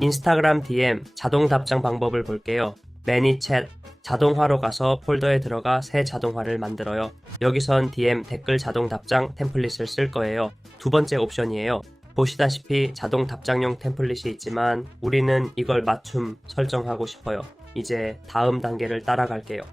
인스타그램 DM 자동 답장 방법을 볼게요. 매니챗 자동화로 가서 폴더에 들어가 새 자동화를 만들어요. 여기선 DM 댓글 자동 답장 템플릿을 쓸 거예요. 두 번째 옵션이에요. 보시다시피 자동 답장용 템플릿이 있지만 우리는 이걸 맞춤 설정하고 싶어요. 이제 다음 단계를 따라갈게요.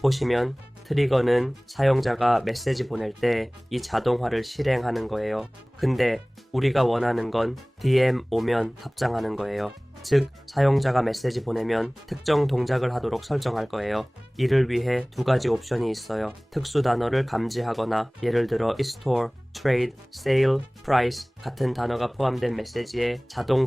보시면 트리거는 사용자가 메시지 보낼 때 이 자동화를 실행하는 거예요. 근데 우리가 원하는 건 DM 오면 답장하는 거예요. 즉, 사용자가 메시지 보내면 특정 동작을 하도록 설정할 거예요. 이를 위해 두 가지 옵션이 있어요. 특수 단어를 감지하거나 예를 들어 in-store, trade, sale, price 같은 단어가 포함된 메시지에 자동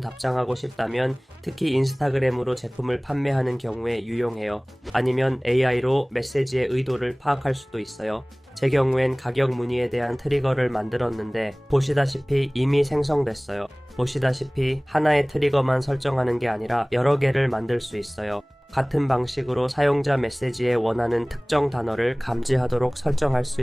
답장하고 싶다면 특히 인스타그램으로 제품을 판매하는 경우에 유용해요. 아니면 AI로 메시지의 의도를 파악할 수도 있어요. 제 경우엔 가격 문의에 대한 트리거를 만들었는데 보시다시피 이미 생성됐어요. 보시다시피 하나의 트리거만 설정하는 게 아니라 여러 개를 만들 수 있어요. 같은 방식으로 사용자 메시지에 원하는 특정 단어를 감지하도록 설정할 수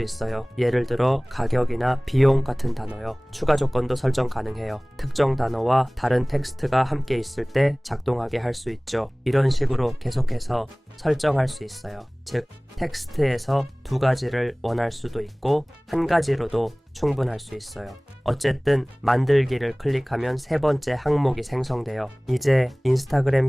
있어요. 예를 들어 가격이나 비용 같은 단어요. 추가 조건도 설정 가능해요. 특정 단어와 다른 텍스트가 함께 있을 때 작동하게 할 수 있죠. 이런 식으로 계속해서 설정할 수 있어요. 즉, 텍스트에서 두 가지를 원할 수도 있고 한 가지로도 충분할 수 있어요. 어쨌든 만들기를 클릭하면 세 번째 항목이 생성돼요. 이제 인스타그램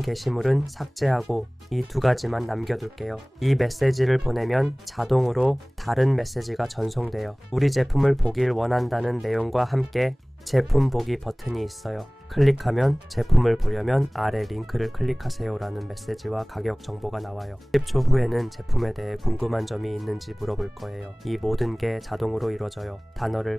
게시물은 삭제하고 이 두 가지만 남겨둘게요. 이 메시지를 보내면 자동으로 다른 메시지가 전송돼요. 우리 제품을 보길 원한다는 내용과 함께 제품 보기 버튼이 있어요. 클릭하면 제품을 보려면 아래 링크를 클릭하세요 라는 메시지와 가격 정보가 나와요. 10초 후에는 제품에 대해 궁금한 점이 있는지 물어볼 거예요. 이 모든 게 자동으로 이루어져요. 단어를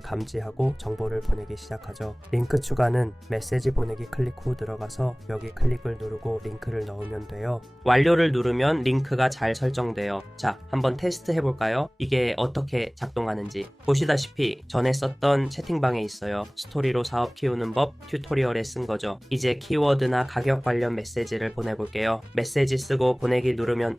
감지하고 정보를 보내기 시작하죠. 링크 추가는 메시지 보내기 클릭 후 들어가서 여기 클릭을 누르고 링크를 넣으면 돼요. 완료를 누르면 링크가 잘 설정돼요. 자, 한번 테스트 해볼까요? 이게 어떻게 작동하는지. 보시다시피 전에 썼던 채팅방에 있어요. 스토리로 사업 키우는 법 튜토리얼 에쓴 거죠. 이제 키워드나 가격 관련 메시지를 보내볼게요. 메시지 쓰고 보내기 누르면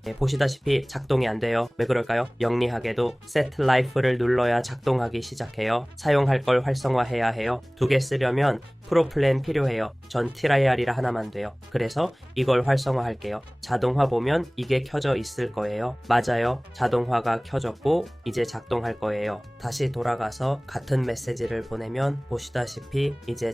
예, 보시다시피 작동이 안 돼요. 왜 그럴까요? 영리하게도 set life를 눌러야 작동하기 시작해요. 사용할 걸 활성화해야 해요. 두 개 쓰려면 프로플랜 필요해요. 전 트라이알이라 하나만 돼요. 그래서 이걸 활성화할게요. 자동화 보면 이게 켜져 있을 거예요. 맞아요. 자동화가 켜졌고 이제 작동할 거예요. 다시 돌아가서 같은 메시지를 보내면 보시다시피 이제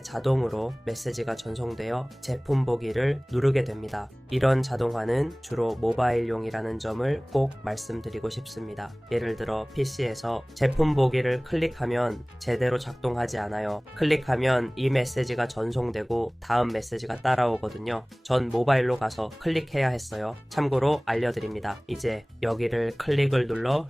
자동으로 메시지가 전송되어 제품 보기를 누르게 됩니다. 이런 자동화는 주로 모바일용이라는 점을 꼭 말씀드리고 싶습니다. 예를 들어 PC에서 제품 보기를 클릭하면 제대로 작동하지 않아요. 클릭하면 이 메시지가 전송되고 다음 메시지가 따라오거든요. 전 모바일로 가서 클릭해야 했어요. 참고로 알려드립니다. 이제 여기를 클릭을 눌러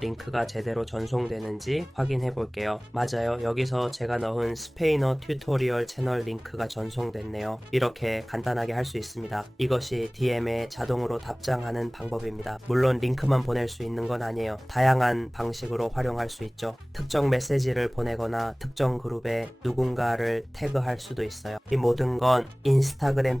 링크가 제대로 전송되는지 확인해 볼게요. 맞아요. 여기서 제가 넣은 스페인어 튜토리얼 채널 링크가 전송됐네요. 이렇게 간단하게 할 수 있습니다. 이것이 DM에 자동으로 답장하는 방법입니다. 물론 링크만 보낼 수 있는 건 아니에요. 다양한 방식으로 활용할 수 있죠. 특정 메시지를 보내거나 특정 그룹에 누군가를 태그할 수도 있어요. 이 모든 건 인스타그램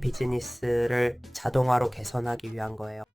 비즈니스를 자동화로 개선하기 위한 거예요.